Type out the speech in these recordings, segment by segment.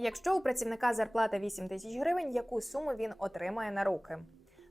Якщо у працівника зарплата 8 тисяч гривень, яку суму він отримає на руки?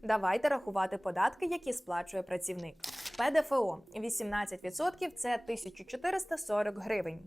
Давайте рахувати податки, які сплачує працівник. ПДФО 18% – це 1440 гривень.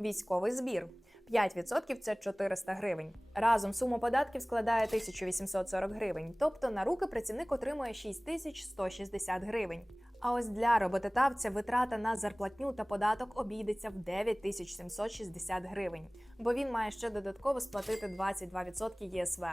Військовий збір 5% – це 400 гривень. Разом сума податків складає 1840 гривень, тобто на руки працівник отримує 6160 гривень. А ось для роботодавця витрата на зарплатню та податок обійдеться в 9760 гривень, бо він має ще додатково сплатити 22% ЄСВ.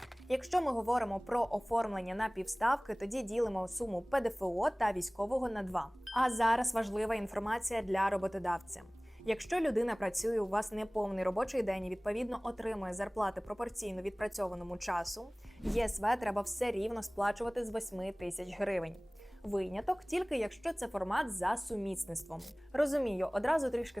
Якщо ми говоримо про оформлення на півставки, тоді ділимо суму ПДФО та військового на 2. А зараз важлива інформація для роботодавця. Якщо людина працює у вас неповний робочий день і відповідно отримує зарплати пропорційно відпрацьованому часу, ЄСВ треба все рівно сплачувати з 8 тисяч гривень. Виняток тільки якщо це формат за сумісництвом. Розумію, одразу трішки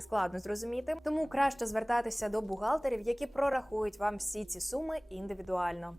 складно зрозуміти, тому краще звертатися до бухгалтерів, які прорахують вам всі ці суми індивідуально.